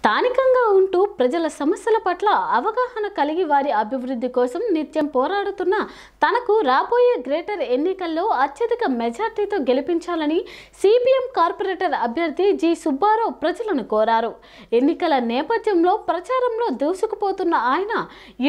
స్థానికంగా ఉంటూ ప్రజల సమస్యల పట్ల అవగాహన కలిగి వారి అభివృద్ధి కోసం నిత్యం పోరాడుతున్న తనకు రాబోయే గ్రేటర్ ఎన్నికల్లో అత్యధిక మెజార్టీతో గెలిపించాలని సిపిఎం కార్పొరేటర్ అభ్యర్థి జి సుబ్బారావు ప్రజలను కోరారు. ఎన్నికల నేపథ్యంలో ప్రచారంలో దూసుకుపోతున్న ఆయన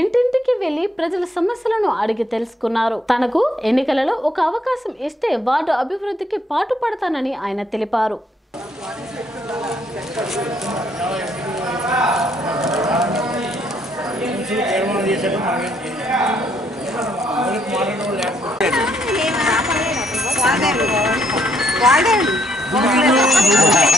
ఇంటింటికి వెళ్ళి ప్రజల సమస్యలను అడిగి తెలుసుకున్నారు. తనకు ఎన్నికలలో ఒక అవకాశం ఇస్తే వార్డు అభివృద్ధికి పాటుపడతానని ఆయన తెలిపారు.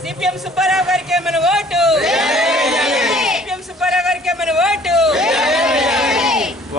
సిపిఎం సుబ్బారావు గారికే మన ఓటు? సిపిఎం సుబ్బారావు గారికే మన ఓటు?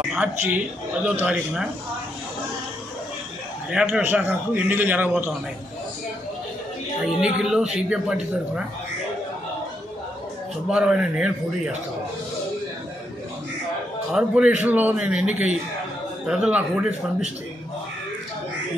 మార్చి పదో తారీఖున గ్రేటర్ విశాఖకు ఎన్నికలు జరగబోతున్నాయి ఆ ఎన్నికల్లో సిపిఎం పార్టీ తరఫున సుబ్బారావు అయిన నేను పోటీ చేస్తాను. కార్పొరేషన్లో నేను ఎన్నికై ప్రజలు నాకు ఓటేసి పంపిస్తే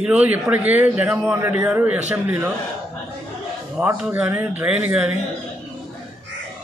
ఈరోజు ఇప్పటికే జగన్మోహన్ రెడ్డి గారు అసెంబ్లీలో వాటర్ కానీ డ్రైన్ కానీ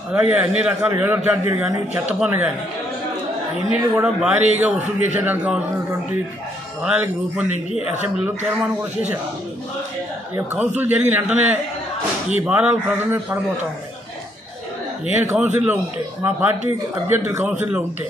అలాగే అన్ని రకాల ఏడో ఛార్జీలు కానీ చెత్త పన్ను కానీ అన్నిటి కూడా భారీగా వసూలు చేసేదానికి కావాల్సినటువంటి ప్రణాళిక రూపొందించి అసెంబ్లీలో తీర్మానం కూడా చేశారు. ఈ కౌన్సిల్ జరిగిన వెంటనే ఈ భారాలు ప్రజల మీద పడబోతా ఉన్నాయి. నేను కౌన్సిల్లో ఉంటే మా పార్టీ అభ్యర్థులు కౌన్సిల్లో ఉంటే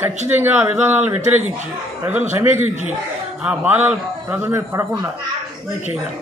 ఖచ్చితంగా ఆ విధానాలను వ్యతిరేకించి ప్రజలను సమీకరించి ఆ భారాలు ప్రజల మీద పడకుండా మేము చేయగలం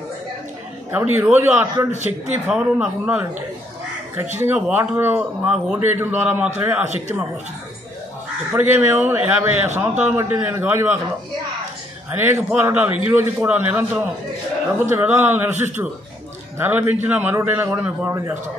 కాబట్టి ఈరోజు అటువంటి శక్తి పవర్ నాకు ఉండాలంటే ఖచ్చితంగా ఓటర్ మాకు ఓటు వేయడం ద్వారా మాత్రమే ఆ శక్తి మాకు వస్తుంది. ఇప్పటికే మేము యాభై సంవత్సరాలు బట్టి నేను గాజువాకలో అనేక పోరాటాలు ఈ రోజు కూడా నిరంతరం ప్రభుత్వ విధానాలు నిరసిస్తూ ధరలు పెంచినా మరొకటైనా కూడా మేము పోరాటం చేస్తాం.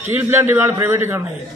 స్టీల్ ప్లాంట్ ఇవాళ ప్రైవేటీకరణ అయ్యింది.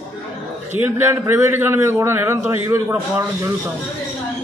స్టీల్ ప్లాంట్ ప్రైవేటీకరణ మీద కూడా నిరంతరం ఈరోజు కూడా పోరాటం జరుగుతాం.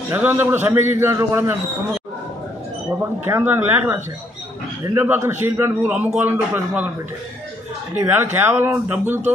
ప్రజలందరూ కూడా సమీకరించినట్టు కూడా మేము ఒక పక్కన కేంద్రానికి లేఖ రాశారు. రెండో పక్కన స్టీల్ ప్లాంట్ భూములు అమ్ముకోవాలంటూ ప్రతిపాదన పెట్టారు. అంటే ఈవేళ కేవలం డబ్బులతో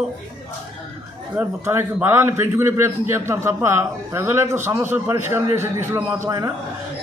తనకి బలాన్ని పెంచుకునే ప్రయత్నం చేస్తున్నారు తప్ప ప్రజల యొక్క సమస్యలు పరిష్కారం చేసే దిశలో మాత్రం ఆయన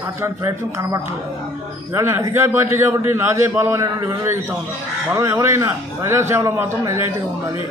అట్లాంటి ప్రయత్నం కనబట్టలేదు ఇవాళ నేను అధికార పార్టీ కాబట్టి నాదే బలం అనేటువంటి విరవేగుతూ ఉన్నాను బలం ఎవరైనా ప్రజాసేవలో మాత్రం నిజాయితీగా ఉండాలి.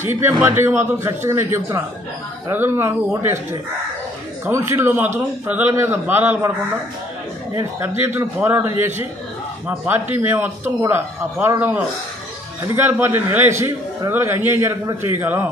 సిపిఎం పార్టీకి మాత్రం ఖచ్చితంగా నేను చెప్తున్నా ప్రజలు నాకు ఓటేస్తే కౌన్సిల్లో మాత్రం ప్రజల మీద భారాలు పడకుండా నేను పెద్ద ఎత్తున పోరాటం చేసి మా పార్టీ మేము మొత్తం కూడా ఆ పోరాటంలో అధికార పార్టీని నిలయసి ప్రజలకు అన్యాయం జరగకుండా చేయగలం.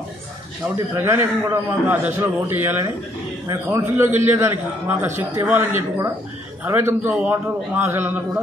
కాబట్టి ప్రజానీకం కూడా మాకు ఆ దశలో ఓటు వేయాలని మేము కౌన్సిల్లోకి వెళ్ళేదానికి మాకు శక్తి ఇవ్వాలని చెప్పి కూడా అరవై తొమ్మిదో ఓటర్ మహాశలందరూ కూడా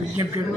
విజ్ఞప్తి చేయడం